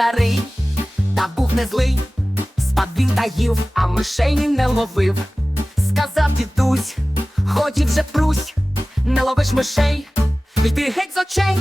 старий, та був не злий, спав він та а мишей не ловив. Сказав дідусь, годі вже прусь, не ловиш мишей, йди геть з очей,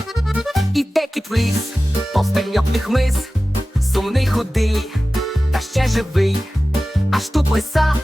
іде кіт в ліс, повстельньок мис, сумний худий, та ще живий, аж тут лиса,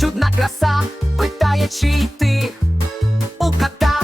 чудна краса, питає, чи йти у кота.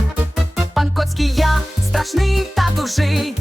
Пан Коцький я страшний та дужий,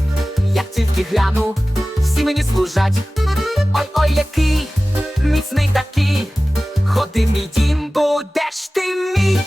як тільки гляну, всі мені служать. Ой, ой, який міцний такий, ходи мій дім, будеш ти мій.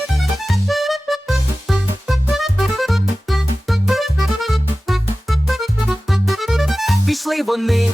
Пішли вони,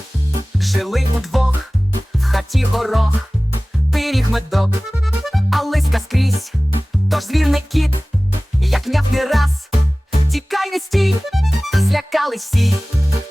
жили удвох, в хаті горох, пиріг медок, а лиска скрізь, тож звір не кіт, як няв не раз, тікай не стій, злякали всі,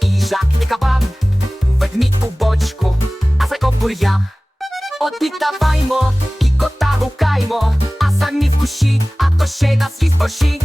і жак і кабан, бур'ян. От віддаваймо, і кота гукаймо, а самі в кущі, а то ще й на світ боші.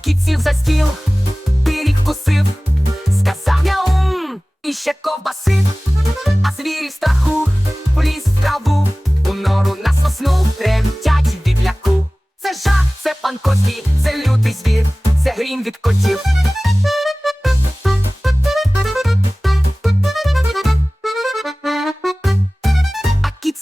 Кіт сів за стіл, пиріг кусив, сказав яум, і ще ковбаси, а звірі в страху поліз в траву, у нору на сосну тремтять від. Це жах, це пан це лютий звір, це грім від котів.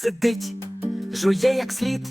Сидить, жує як слід,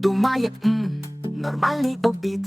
думає, м, нормальний обід.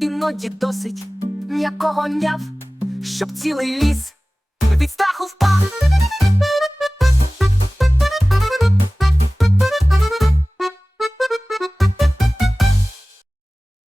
Іноді досить м'якого няв, щоб цілий ліс від страху впав.